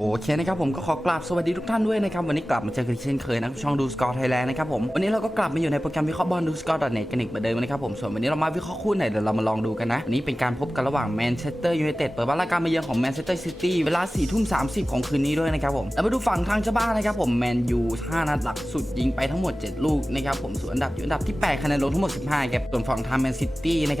โอเคนะครับผมก็ขอกราบสวัสดีทุกท่านด้วยนะครับวันนี้กลับมาเจอกันเช่นเคยนะครับช่องดูสกอร์ไทยแลนด์นะครับผมวันนี้เราก็กลับมาอยู่ในโปรแกรมวิเคราะห์บอลดูสกอร์ดอทเน็ตกันอีกเหมือนเดิมนะครับผมส่วนวันนี้เรามาวิเคราะห์คู่ไหนเดี๋ยวเรามาลองดูกันนะวันนี้เป็นการพบกันระหว่างแมนเชสเตอร์ยูไนเต็ดเปิดบ้านรายการมาเยือนของแมนเชสเตอร์ซิตี้เวลา4ี่ทุ่มสาของคืนนี้ด้วยนะครับผมแล้วมาดูฝั่งทางเจ้าบ้านนะครับผมแมนยู5นัดหลักสุดยิงไปทั้งหมด 7 ลูกนะครับผมส่วนอันดับอยู่อันดับที่8คะแนนรวมทั้งหมด 15ครับส่วนฝั่งทางแมนซิตี้นะค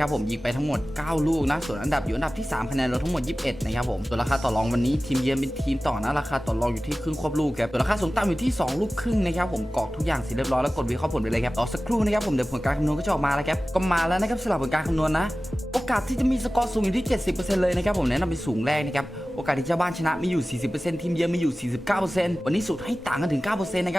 รับผมยิงไปทั้งหมด 9 ลูกนะส่วนอันดับอยู่อันดับที่3คะแนนรวมทั้งหมด 21นะครับผมส่วนราคาต่อรองวันนี้ทีมเยือนเป็นทีมต่อนะราคาต่อรองอยู่ที่ครึ่งควบลูกครับส่วนราคาสูงต่ำอยู่ที่ 2 ลูกครึ่งนะครับผมกรอกทุกอย่างเสร็จเรียบร้อยแล้วกดวิเคราะห์ผลไปเลยครับรอสักครู่นะครับผมเดี๋ยวผลการคำนวณก็จะออกมาแล้วครับก็มาแล้วนะครับสำหรับผลการคำนวณนะ โอกาสที่จะมีสกอร์สูงอยู่ที่ 70%เลยนะครับผมแนะนำเป็นสูงแรกนะครับโอกาสที่เจ้าบ้านชนะมีอยู่ 40%ทีมเยือนมีอยู่ 49%วันนี้สูตรให้ต่างกันถึง 9%นะค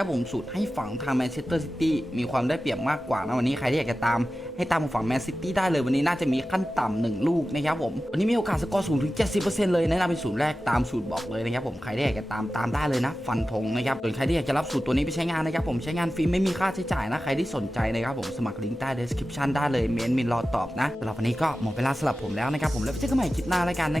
รับผมสูตรให้ฝั่งทางแมนเชสเตอร์ซิตี้มีความได้เปรียบมากกว่านะวันนี้ใครที่อยากจะตามให้ตามฝั่งแมนซิตี้ได้เลยวันนี้น่าจะมีขั้นต่ำหนึ่งลูกนะครับผมวันนี้มีโอกาสสกอร์สูงถึง 70%เลยแนะนำเป็นสูตรแรกตามสูตรบอกเลยนะครับผมใครที่อยากจะตามตามได้เลยนะฟันธงนะครับส่วนใครที่อยากจะรับสูตรตัวนี้ไปใช้งานนะครับผมใช้งานฟรีไม่มีค่าใช้จ่ายนะใครที่สนใจนะครับผมสมัครลิงก์ใต้ description ได้เลยเมนมินรอตอบนะสำหรับวันนี้ก็หมดเวลาสำหรับผมแล้วนะครับผมแล้วไปเจอกันใหม่คลิปหน้าแล้วกันน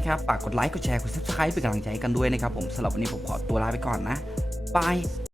ะครับฝากกดไลค์กดแชร์กด subscribe เป็นกำลังใจกันด้วยนะครับผมสำหรับวันนี้ผมขอตัวลาไปก่อนนะบาย